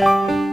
Música